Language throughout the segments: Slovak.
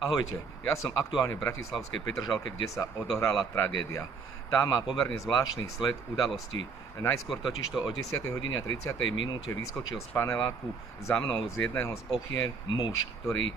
Ahojte, ja som aktuálne v Bratislavskej Petržalke, kde sa odohrala tragédia. Tá má pomerne zvláštny sled udalostí. Najskôr totižto o 10. hodine 30. minúte vyskočil z paneláku za mnou z jedného z okien muž, ktorý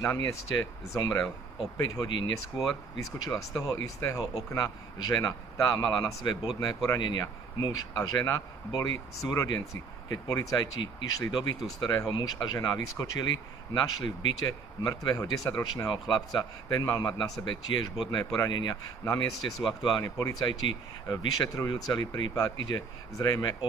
na mieste zomrel. O 5 hodín neskôr vyskočila z toho istého okna žena. Tá mala na sebe bodné poranenia. Muž a žena boli súrodenci. Keď policajti išli do bytu, z ktorého muž a žena vyskočili, našli v byte mŕtvého 10-ročného chlapca. Ten mal mať na sebe tiež bodné poranenia. Na mieste sú aktuálne policajti, vyšetrujú celý prípad. Ide zrejme o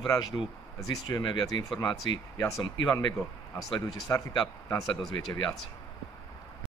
vraždu, zistujeme viac informácií. Ja som Ivan Mego a sledujte Startitap, tam sa dozviete viac.